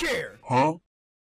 Look here! Huh?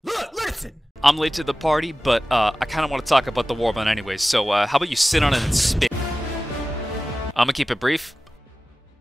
Look, listen! I'm late to the party, but uh, I kind of want to talk about the Warbond anyways, so uh, how about you sit on it and spit? I'm gonna keep it brief.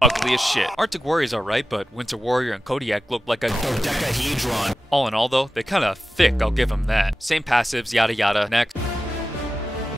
Ugly as shit. Arctic Warrior's alright, but Winter Warrior and Kodiak look like a Dodecahedron. All in all though, they kinda thick, I'll give them that. Same passives, yada yada. Next.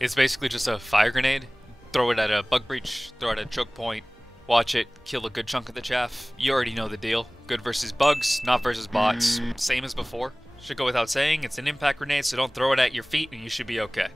It's basically just a fire grenade. Throw it at a bug breach, throw it at a choke point, watch it, kill a good chunk of the chaff. You already know the deal. Good versus bugs, not versus bots. Mm. Same as before. Should go without saying, it's an impact grenade, so don't throw it at your feet and you should be okay.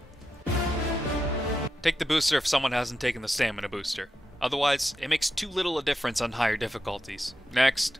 Take the booster if someone hasn't taken the stamina booster. Otherwise, it makes too little a difference on higher difficulties. Next.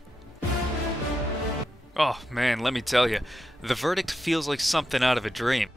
Oh man, let me tell you, the verdict feels like something out of a dream.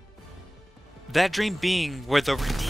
That dream being where the Redeemer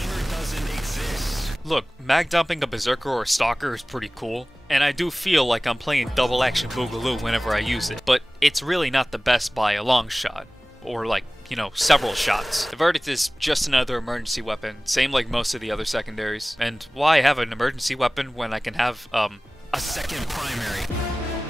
Doesn't exist. Look, mag dumping a Berserker or a Stalker is pretty cool, and I do feel like I'm playing double action Boogaloo whenever I use it, but it's really not the best by a long shot. Or like, you know, several shots. The verdict is just another emergency weapon, same like most of the other secondaries. And why have an emergency weapon when I can have, um, A second primary.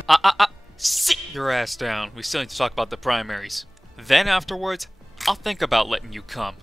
Ah, ah, ah. Sit your ass down. We still need to talk about the primaries. Then afterwards, I'll think about letting you come.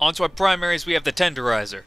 Onto our primaries, we have the Tenderizer.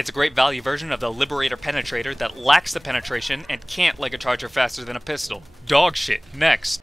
It's a great value version of the Liberator Penetrator that lacks the penetration and can't leg a charger faster than a pistol. Dog shit. Next.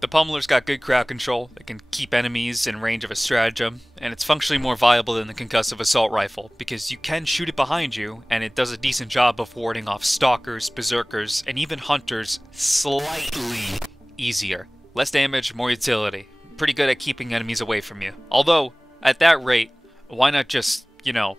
The Pummeler's got good crowd control, it can keep enemies in range of a stratagem, and it's functionally more viable than the concussive assault rifle, because you can shoot it behind you, and it does a decent job of warding off stalkers, berserkers, and even hunters slightly easier. Less damage, more utility. Pretty good at keeping enemies away from you. Although, at that rate, why not just, you know,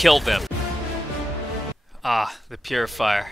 kill them? Ah, the Purifier.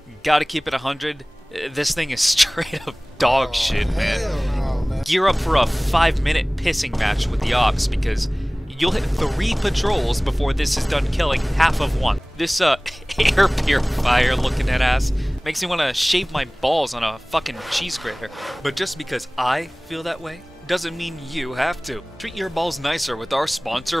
Gotta keep it 100. Uh, This thing is straight up dog shit, man. Gear up for a 5 minute pissing match with the Ox because you'll hit 3 patrols before this is done killing half of one. This, uh, air purifier looking at ass makes me want to shave my balls on a fucking cheese grater. But just because I feel that way doesn't mean you have to. Treat your balls nicer with our sponsor,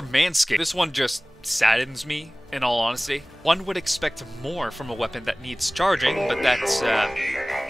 Manscaped. This one just saddens me, in all honesty. One would expect more from a weapon that needs charging, but that's, uh,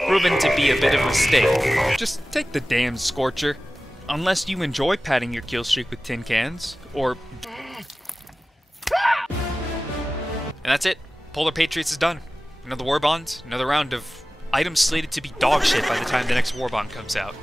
proven to be a bit of a mistake. Just take the damn Scorcher. Unless you enjoy padding your kill streak with tin cans, or... And that's it. Polar Patriots is done. Another war bond, another round of items slated to be dog shit by the time the next war bond comes out.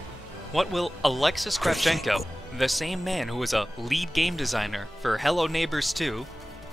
What will Alexis Kravchenko, the same man who was a lead game designer for Hello Neighbors 2,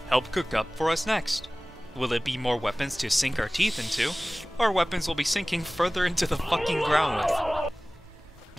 help cook up for us next? Will it be more weapons to sink our teeth into, or weapons we'll be sinking further into the fucking ground with?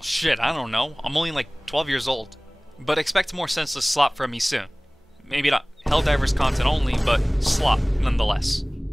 Shit, I don't know. I'm only like 12 years old. But expect more senseless slop from me soon. Maybe not Helldivers content only, but slop nonetheless.